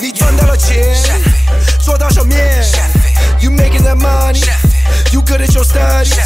你赚到了钱，做到手面，You making that money, you good at your studies,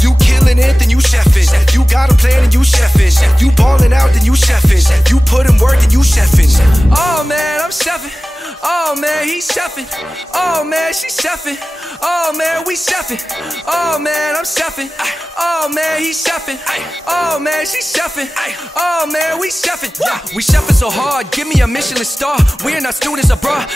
you killing it, then you chefing. You got a plan and you chefing. You balling out, then you chefing. You put in work, then you chefing. Oh man, I'm chefing. Oh man, he's chefing. Oh man, she's chefing. Oh man, we chefing. Oh man, I'm chefing. Oh man, he's chefing. Oh man, she's chefing. Oh man, we chefing. Yeah, we chefing so hard. Give me a Michelin star. We're not students abroad,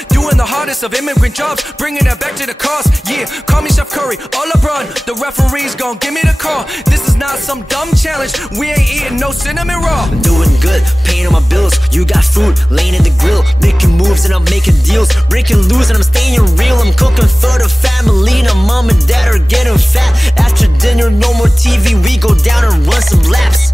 doing the hardest of immigrant jobs, bringing it back to the cause. Yeah, call me Chef Curry or LeBron. The referee's gon' give me the call. This is not some dumb challenge. We ain't eating no cinnamon roll. I'm doing good, paying on my bills. You got food laying in the grill, making moves and I'm making deals, breaking loose and I'm staying real. I'm cooking for the family. Now mom and dad are getting fat. After dinner, no more TV. We go down and run some laps.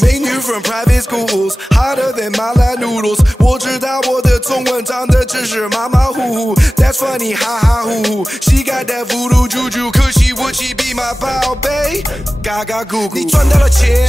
Menu from private schools, hotter than mala noodles. 我知道我的中文长得只是马马虎虎。That's funny，哈哈呼呼。She got that voodoo juju，可惜我气比马宝贝，嘎嘎咕咕。你赚到了钱，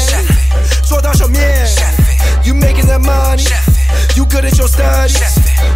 做到手面，You making that money。 You good at your studies.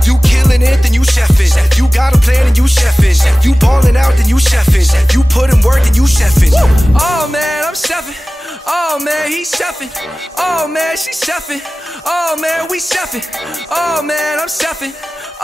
You killing it, then you chefing. You got a plan and you chefing. You balling out, then you chefing. You put in work, then you chefing. Oh man, I'm chefing. Oh man, he's chefing. Oh man, she's chefing. Oh man, we chefing. Oh man, I'm chefing.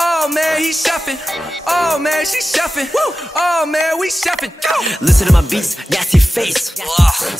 Oh man, he's chefing. Oh man, she's chefing. Oh man, we chefing. Listen to my beats, nasty face.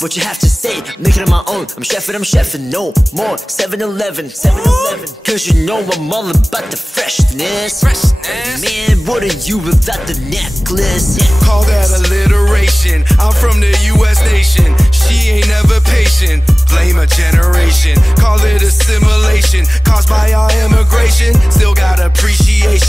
What you have to say, make it on my own. I'm chefing, I'm chefing, no more. 7 Eleven, 7 Eleven. Cause you know I'm all about the freshness. Freshness. Man, what are you without the necklace? Call that alliteration. I'm from the US nation.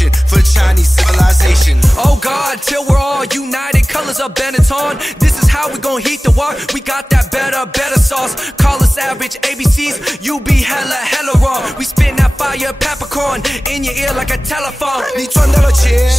appreciation for Chinese civilization. Oh God, till we're all united, colors of Benetton. This is how we gon' heat the walk. We got that better, better sauce. Call us average ABCs. You be hella, hella wrong. We spin that fire peppercorn in your ear like a telephone. 你赚到了钱，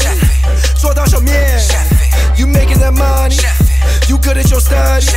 做到手面，You making that money。You good at your studies.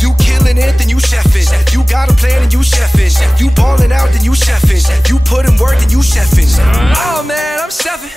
You killing it, then you chefing. You got a plan and you chefing. You balling out, then you chefing. You put in work, then you chefing. Oh man, I'm chefing.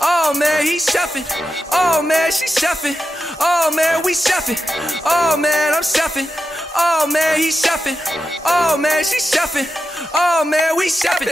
Oh man, he's chefing. Oh man, she's chefing. Oh man, we chefing. Oh man, I'm chefing. Oh man, he's chefing. Oh man, she's chefing. Oh man, we chefing.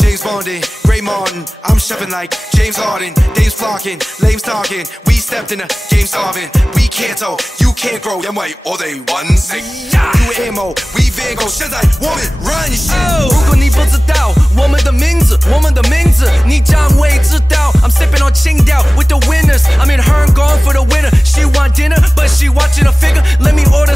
James Bonding, Ray Martin. I'm chefing like James Harden. Dames flocking, lames talking. We stepped in the game starving. We can't go, you can't grow. 因为我哋揾食。You ammo, we Van Gogh. 现在我们 run shit. 如果你不知道我们的名字，我们的名字你将会知道。I'm sipping on Qingdao with the winners. I'm in her and gone for the winner. She want dinner, but she watching a figure. Let me order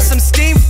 some steamed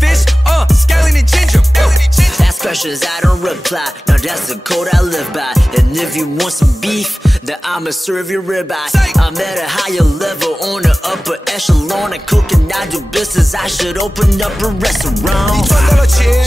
questions, I don't reply. Now that's the code I live by. And if you want some beef, then I'ma serve you ribeye. I'm at a higher level on the upper echelon. I cook and I do business. I should open up a 你 restaurant. 赚到了钱，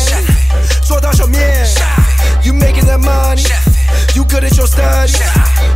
做到手面，You making that money。You good at your studies.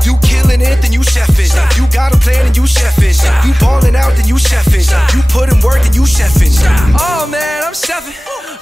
You killing it, then you chefing. You got a plan and you chefing. You balling out, then you chefing. You put in work, then you chefing. Oh man, I'm chefing.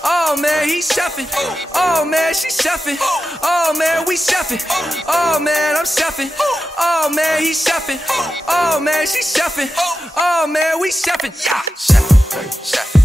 Oh man, he's chefing. Oh man, she's chefing. Oh man, we chefing. Oh man, I'm chefing. Oh man, he's chefing. Oh man, she's chefing. Oh man, we chefing. Yeah, chefing.